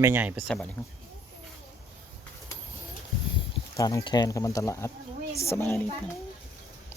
ไม่ใหญ่ไปสบัตรนี่ตาน้องแคนกับมันตลาดสบายดีป่ะ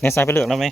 ในสายไปเหลือกแล้วไหม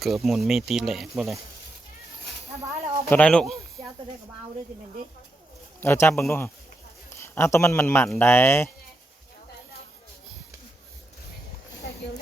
เกือบหมุนมีตีแหลกบ่เลย ตัวใดลูกเจ้าตัวใดก็มาเอาด้วยสิแม่นดิเออจับเบิ่งดูฮะอ้าวตัวมันมันหมันได้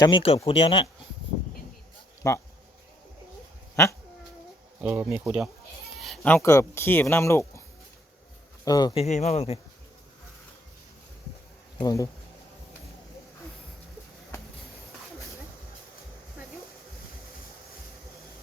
จะมีเกือบคู่เดียวนะบ่ฮะ เออ มีคู่เดียว เอาเกือบขี้ไปน้ำลูก เออ พี่พี่มาเบิ่งพี่มาเบิ่งดู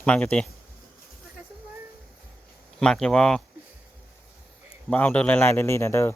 มากอยู่ตีมากอยู่บ่บ่เอาเดินลายๆเลยๆนะเด้อ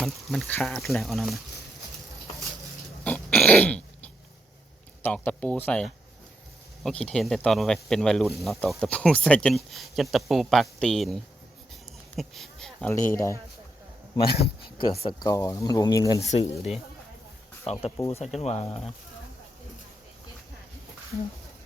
มันมันขาดแล้วอันนั้นนะตอกตะปูใส่ก็คิดเห็นแต่ตอนวัยเป็นวัยรุ่นเนาะตอกตะปูใส่จนจนตะปูปากตีนอะไรได้มันเกิดสกอร์มันบ่มีเงินซื้อดิตอกตะปูใส่จนว่า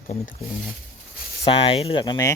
ก็มีตะปูนะสายเลือกนะแม่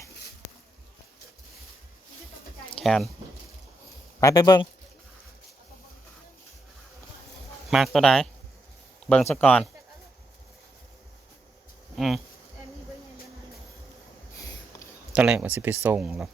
แคนไปไปเบิ้ง มากตัวใดเบิ้งซะก่อน อืมตอนแรกว่าสิไปส่งแล้ว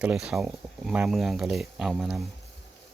ก็เลยเขามาเมืองก็เลยเอามาน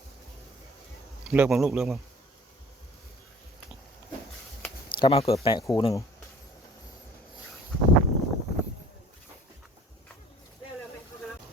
ำเลือกบางลูกเลือกบางก็มาเอาเกิดแปะคูหนึ่ง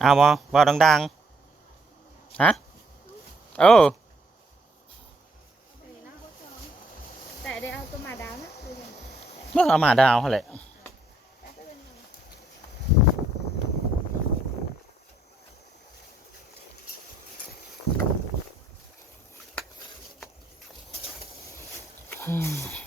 เอาวะวาดังๆ ฮะ เออ แต่ได้เอาตัวมาดาวนะ เมื่อเอามาดาวเขาแหละ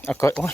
เอาก็โอ้ย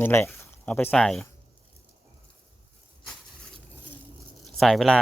นี่แหละ เอาไปใส่ ใส่เวลา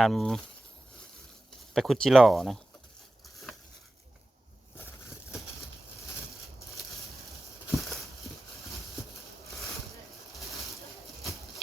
ไปคุดจิหล่อนะ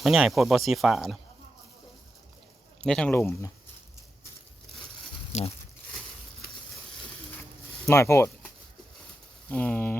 มันใหญ่โพดบอสีฟ้านะนี่ทางหลุมนะนะหน่อยโพด อืม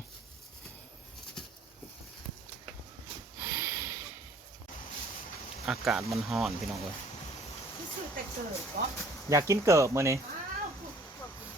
อากาศมันร้อนพี่น้องเอ้ยที่สุดแต่เกิดก็อยากกินเกิบมื่อนี้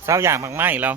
เศร้าอยากหมักไหมแล้ว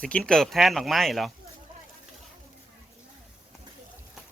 สิกินเกิบแทนหมักไหมแล้ว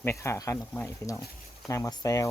แม่ข่าขั้นหมักไหมพี่น้องนางมาแซว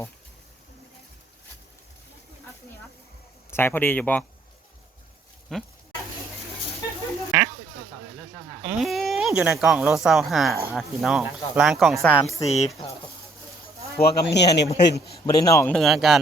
เอาตัวนี้วะสายพอดีอยู่บ่หึฮะอืมอยู่ในกล่องโลเซาหาพี่น้องล้างกล่องสามสิบพัวกับเมียนี่บริบรินอกเนื้อกัน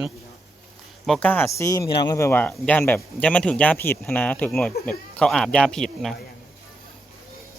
บอกกล้าซีมพี่น้องก็แปลว่าย่านแบบย่านมันถึงยาผิดนะถึงหน่วยแบบเขาอาบยาผิดนะ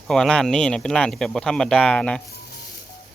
เพราะว่าร้านนี้เนี่ยเป็นร้านที่แบบบ่ธรรมดานะ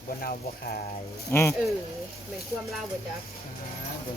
บนเอาบขายอืมเออเหมือนความเล่าเบิดจัก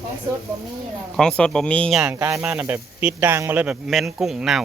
ของสดบ่มีแล้วของสดบ่มีอย่างกายมากนะแบบปิดดังมาเลยแบบเม้นกุ้งเน่า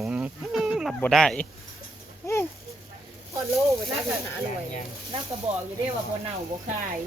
รับบ่ได้พอโลเบิดจักหาหน่วยเราก็บอกอยู่ได้ว่าบ่เน่าบ่ขาย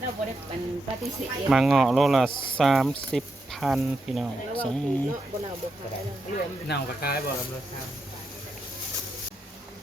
เราบ่ได้เป็นปฏิเสธมาเงาะโลละสามสิบพันพี่น้องแล้วว่าถูกเนาะบ่เน่าบ่ขายแล้วรวมเน่ากระกายบอกลำรสชาติ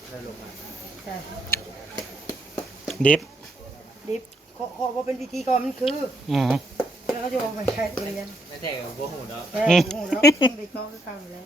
แล้วลงมาใช่ดิฟ ดิบขอขอว่าเป็นพิธีกรมันคืออืมแล้วก็จะเอาไปใช้เรียนไม่แต่บัวหูเนาะแค่โอ้โหแล้วไปกองก็ทำแล้ว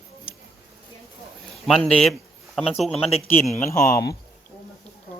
มันดิฟถ้ามันสุกแล้วมันได้กลิ่นมันหอม โอ้มาสุดขอ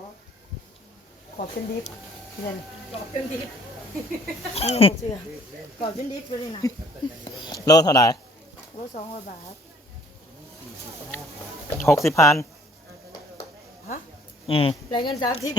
ขอเป็นดิบเนี่ยขอเป็นดิบนี่เชื่อขอเป็นดิบเลยนะโลเท่าไหร่โลสองร้อยบาทหกสิบพันฮะอืมอะไรเงินสามสิบ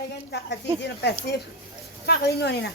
อะไรเงินสามสี่สิบแปดสิบค่ากันหน่วยนี่นะ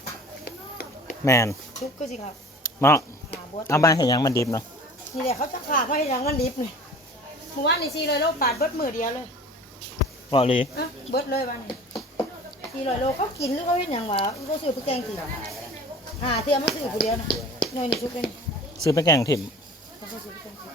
แมนทุกก็สิครับเนาะหาบดเอามาให้ยังมันดิบเนาะนี่แหละเขาจะขาดเพราะให้ยังมันดิบนี่เมื่อวานนี่สี่เลยโลบาทเบิดมือเดียวเลยบอกเลยอะเบิดเลยวันนี้กี่ร้อยโลเขากินหรือเขาเห็นอย่างวะเขาซื้อไปแกงกินหาเทื่อมันซื้อผู้เดียวนะหน่วยในชุกเลยซื้อไปแกงถิ่มเขาก็ซื้อไปแกงกิน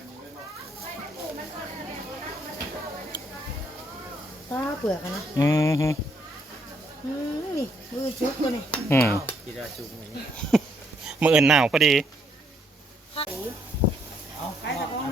ป้าเปลือกอะนะ อืมฮึ อืมนี่มือชุกเลยนี่อืมกินอาจุกเหมือนนี้มืออื่นหนาวพอดี เอ้า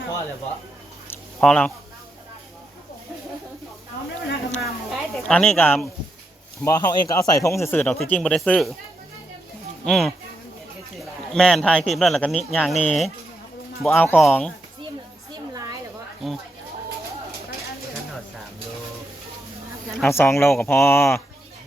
พ่อเลยบ่พอแล้ว เอาไม่ได้มันหากระมาหมดขายแต่อันนี้กับบอเขาเองก็เอาใส่ทงสื่อๆดอกที่จริงบ่ได้ซื้อ อืมแม่นทายคลิปแล้วแล้วก็นี่อย่างนี้บ่เอาของซิมซิมลายแล้วก็อืมขั้นหอดสามโลเอาสองโลก็พอ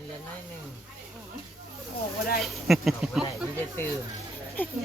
เรียนน้อยหนึ่ง โอ้ บ่ได้บอกไม่ได้ไม่ได้ตื่ม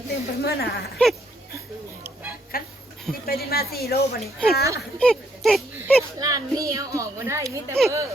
เต็มไปเมื่อน่ะคันติดไปติดมาสี่โลป่ะนี่ค่ะร้านนี้เอาออกบ่ได้มีแต่เพิ่ม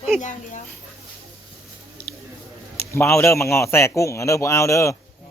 เป็นอย่างเดียวบ่เอาเด้อมาเงาะแส่กุ้งเอาเด้อบ่เอาเด้อ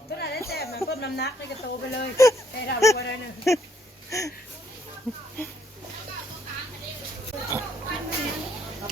ตัวไหนได้แซ่บมันเพิ่มน้ำหนักเลยจะโตไปเลยได้ดาวตัวได้หนึ่ง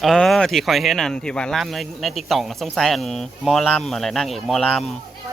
เออ ที่คอยเห็นอันที่ว่าล่ำในในติ๊กต็อกนะสงสัยอันหมอล่ำอะไรนั่งเอกหมอล่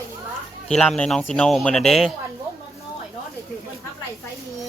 ำที่ล่ำในน้องซิโนเมื่อนั้นเด้วันวงนกน้อยเนาะเดี๋ยวถือมันทับไหลไซนี้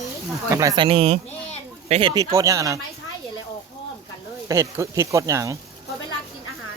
กำไรไซนีแน่นไปเห็ดผิดกฎยังอะนะไม่ใช่อย่าเลยออกห้อมกันเลยไปเห็ดผิดกฎหยังพอเวลากินอาหาร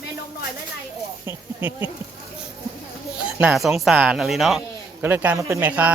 แม่นกน้อยไล่ไล่ออกน่าสงสารอะไรเนาะก็เลยกลายมาเป็นแม่ค้า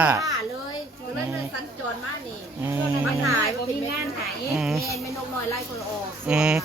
เลยก็เลยเลยสัญจรมานี่อืมมาขายบ่มีงานหายอืมแม่นแม่นกน้ อยไล่คนออกอืม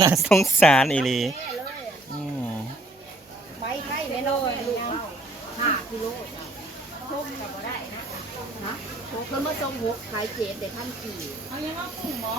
น่าสงสารอีหลีแม่เลยอืมไปใกล้แม่นอยลูกห้ากิโลทุ่มก็บ่ได้นะนะเพิ่นมาส่งหกขายเจ็ดเด็กท่านกี่เอายังว่ากุ้งหมอ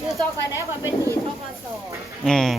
คือซอกไปแล้วก็เป็นหนีซอกมาสออืม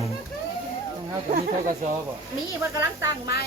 ต้องเข้ากับนี่เท่ากับซอบ่มีมันกำลังตั้งใหม่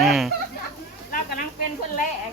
อืมเรากำลังเป็นคนแรก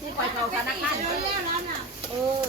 ที่ปล่อยเขาธนาคารเออ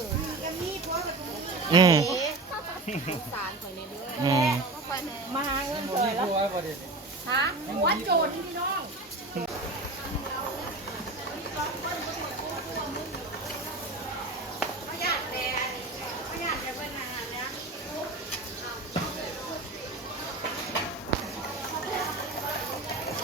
อืมเอ๊ะสงสารข่อยเลยเด้ออืมก็ไปแม่มาหาเงินบ่เลมียแล้วผู้ไว้บ่ได้ฮะหัวโจรพี่น้อง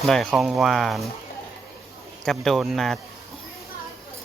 ได้ของหวาน กับโดนัท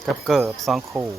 กับเกิบสองขู่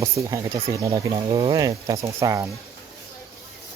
บซื้อให้ก็จะเสียอะไรพี่น้องเอ้ยแต่สงสาร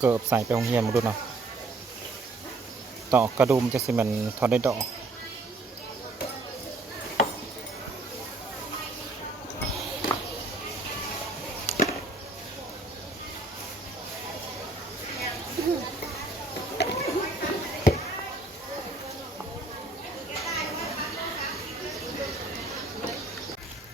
เกิบใส่ไปโรงเรียนมาดูเนาะต่อกระดุมจะสิมันทอดได้ดอก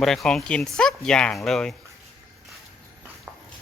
บริของกินสักอย่างเลย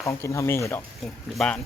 ของกินเขามีอยู่ดอกนี่อยู่บ้าน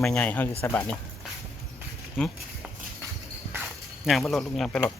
ไม่ใหญ่เขาอยู่สบายนี่หึยางไปรถลูกยางไปรถ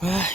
เฮ้ย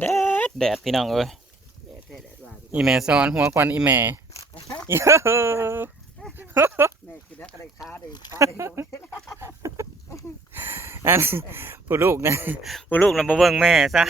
แดดแดดพี่น้องเอ้ยอีแม่ซ้อนหัวควันอีแม่ เย้อแม่คือนักอะไรค้าเลยค้าเลยอันผู้ลูกนะผู้ลูกเราบ่เบิ่งแม่ซะ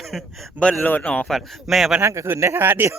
เบิ้ลโหลดออกฝัดแม่ประทังก็ขึ้นได้ท่าเดียว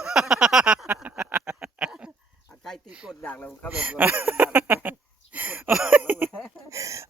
ใกล้ตีกดดักเราครับผม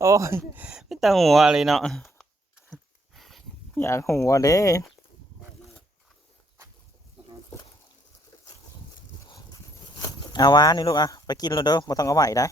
โอ้ยไม่ตาหัวเลยเนาะอยากหัวเด้ เอาวานี่ลูกอะไปกินแล้วเด้อบ่ต้องเอาไหวได้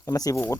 เดี๋ยวมันสิบูด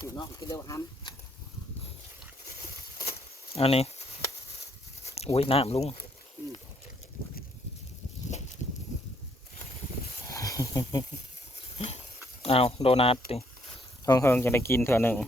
ถือน้องกินเร็วห้อันนี้อุ้ยน้ำลุงเอาโดนัทดิเฮิงเฮิงๆจะได้กินเถอะหนึ่งำ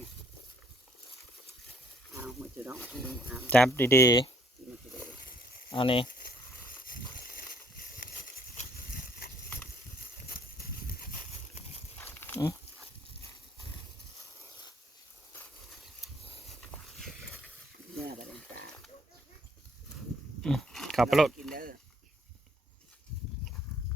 เอามาเจอน้องเอาจับดีๆอันนี้อืม แม่ไปเล่นตา อื ขับไปรถกินเด้อ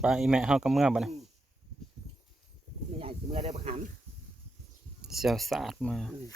ไปอีแม่เฮาก็เมื่อบ่นะไม่ใหญ่สิเมื่อได้ประหารเสียวสาดมาอืม